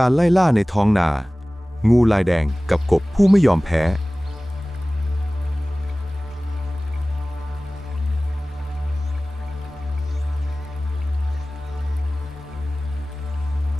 การไล่ล่าในท้องนา งูลายแดงกับกบผู้ไม่ยอมแพ้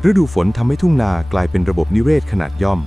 ฤดูฝนทำให้ทุ่งนากลายเป็นระบบนิเวศขนาดย่อม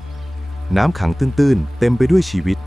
น้ำขังตื้นๆ เต็มไปด้วยชีวิต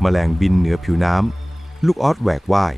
แมลงบินเหนือผิวน้ำ ลูกออสแหวกว่าย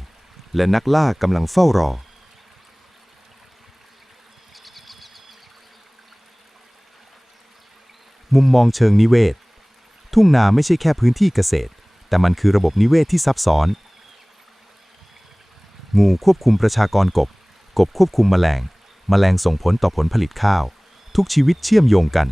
และนักล่ากำลังเฝ้ารอ มุมมองเชิงนิเวศ ทุ่งนาไม่ใช่แค่พื้นที่เกษตร แต่มันคือระบบนิเวศที่ซับซ้อน งูควบคุมประชากรกบ กบควบคุมแมลง แมลงส่งผลต่อผลผลิตข้าว ทุกชีวิตเชื่อมโยงกัน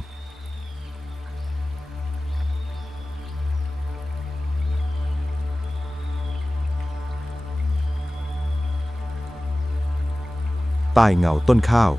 ใต้เงาต้นข้าว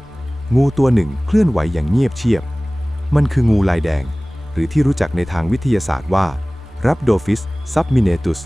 งูตัวหนึ่งเคลื่อนไหวอย่างเงียบเชียบ มันคืองูลายแดง หรือที่รู้จักในทางวิทยาศาสตร์ว่า Rhabdophis subminatus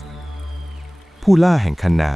ผู้ล่าแห่งคันนา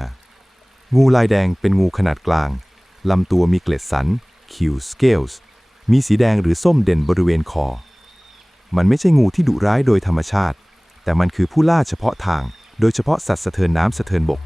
งูลายแดงเป็นงูขนาดกลาง ลำตัวมีเกล็ดสันคิวสเกลส์มีสีแดงหรือส้มเด่นบริเวณคอ มันไม่ใช่งูที่ดุร้ายโดยธรรมชาติ แต่มันคือผู้ล่าเฉพาะทาง โดยเฉพาะสัตว์สะเทินน้ำสะเทินบก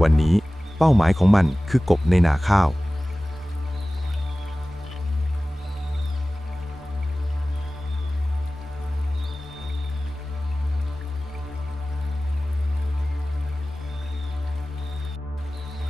วันนี้เป้าหมายของมันคือกบในนาข้าว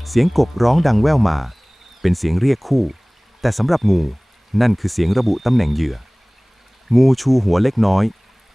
เสียงกบร้องดังแว่วมา เป็นเสียงเรียกคู่ แต่สำหรับงูนั่นคือเสียงระบุตำแหน่งเหยื่อ งูชูหัวเล็กน้อย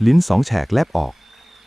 ลิ้นสองแฉกแลบออก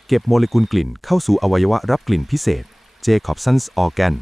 เก็บโมเลกุลกลิ่นเข้าสู่อวัยวะรับกลิ่นพิเศษ เจคอบสันส์ออแกน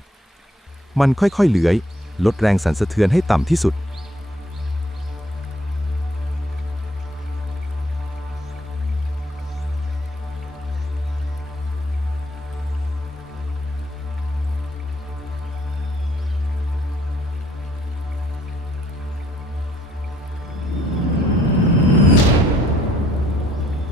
มันค่อยๆเลื้อย ลดแรงสั่นสะเทือนให้ต่ำที่สุด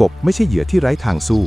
กบไม่ใช่เหยื่อที่ไร้ทางสู้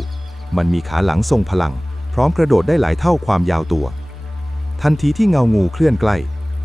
มันมีขาหลังทรงพลัง พร้อมกระโดดได้หลายเท่าความยาวตัว ทันทีที่เงางูเคลื่อนใกล้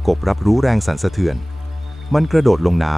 กบรับรู้แรงสั่นสะเทือน มันกระโดดลงน้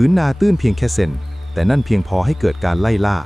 พื้นนาตื้นเพียงแค่เซนแต่นั่นเพียงพอให้เกิดการไล่ล่า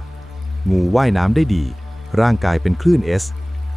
งูว่ายน้ำได้ดี ร่างกายเป็นคลื่นเอส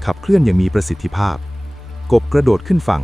ขับเคลื่อนอย่างมีประสิทธิภาพ กบกระโดดขึ้นฝั่ง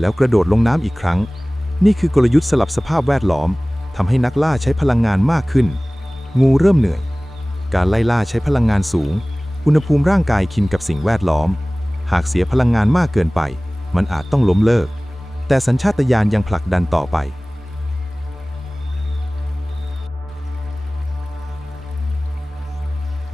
แล้วกระโดดลงน้ำอีกครั้ง นี่คือกลยุทธ์สลับสภาพแวดล้อมทำให้นักล่าใช้พลังงานมากขึ้น งูเริ่มเหนื่อย การไล่ล่าใช้พลังงานสูง อุณหภูมิร่างกายคินกับสิ่งแวดล้อม หากเสียพลังงานมากเกินไป มันอาจต้องล้มเลิก แต่สัญชาตญาณยังผลักดันต่อไป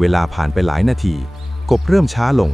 เวลาผ่านไปหลายนาที กบเริ่มช้าลง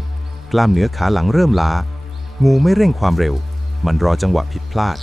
กล้ามเนื้อขาหลังเริ่มล้า งูไม่เร่งความเร็ว มันรอจังหวะผิดพลาด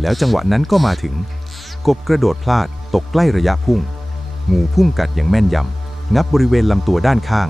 แล้วจังหวะนั้นก็มาถึง กบกระโดดพลาดตกใกล้ระยะพุ่ง งูพุ่งกัดอย่างแม่นยำงับบริเวณลำตัวด้านข้าง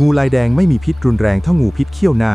งูลายแดงไม่มีพิษรุนแรงเท่างูพิษเขี้ยวหน้า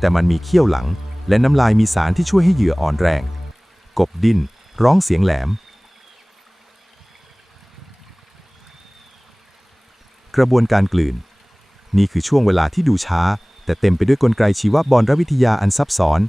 แต่มันมีเขี้ยวหลัง และน้ำลายมีสารที่ช่วยให้เหยื่ออ่อนแรง กบดิ้นร้องเสียงแหลม กระบวนการกลืน นี่คือช่วงเวลาที่ดูช้า แต่เต็มไปด้วยกลไกชีวบอลรวิทยาอันซับซ้อน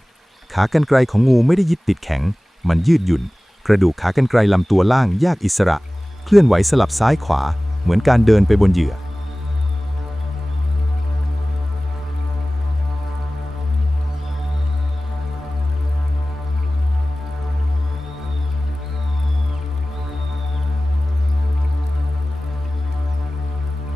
ขากรรไกรของงูไม่ได้ยึดติดแข็ง มันยืดหยุ่น กระดูกขากรรไกรลำตัวล่างแยกอิสระ เคลื่อนไหวสลับซ้ายขวา เหมือนการเดินไปบนเหยื่อ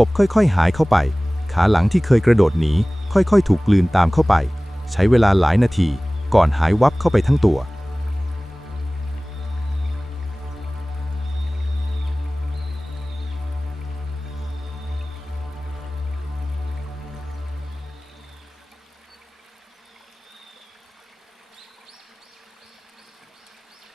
กบค่อยๆ หายเข้าไป ขาหลังที่เคยกระโดดหนีค่อยๆ ถูกกลืนตามเข้าไป ใช้เวลาหลายนาที ก่อนหายวับเข้าไปทั้งตัว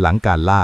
หลังการล่า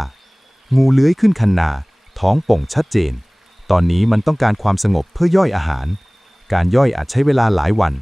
งูเลื้อยขึ้นคันนา ท้องโป่งชัดเจน ตอนนี้มันต้องการความสงบเพื่อย่อยอาหาร การย่อยอาจใช้เวลาหลายวัน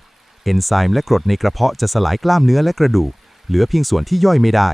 เอนไซม์และกรดในกระเพาะจะสลายกล้ามเนื้อและกระดูก เหลือเพียงส่วนที่ย่อยไม่ได้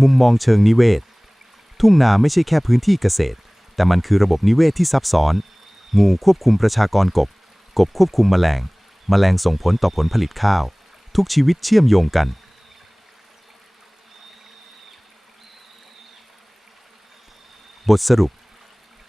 มุมมองเชิงนิเวศ ทุ่งนาไม่ใช่แค่พื้นที่เกษตร แต่มันคือระบบนิเวศที่ซับซ้อน งูควบคุมประชากรกบ กบควบคุมแมลง แมลงส่งผลต่อผลผลิตข้าว ทุกชีวิตเชื่อมโยงกัน บทสรุป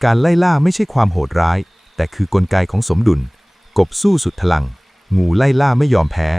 การไล่ล่าไม่ใช่ความโหดร้าย แต่คือกลไกของสมดุล กบสู้สุดพลัง งูไล่ล่าไม่ยอมแพ้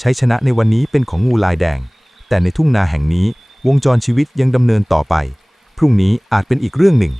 ใช้ชนะในวันนี้เป็นของงูลายแดง แต่ในทุ่งนาแห่งนี้วงจรชีวิตยังดำเนินต่อไป พรุ่งนี้อาจเป็นอีกเรื่องหนึ่ง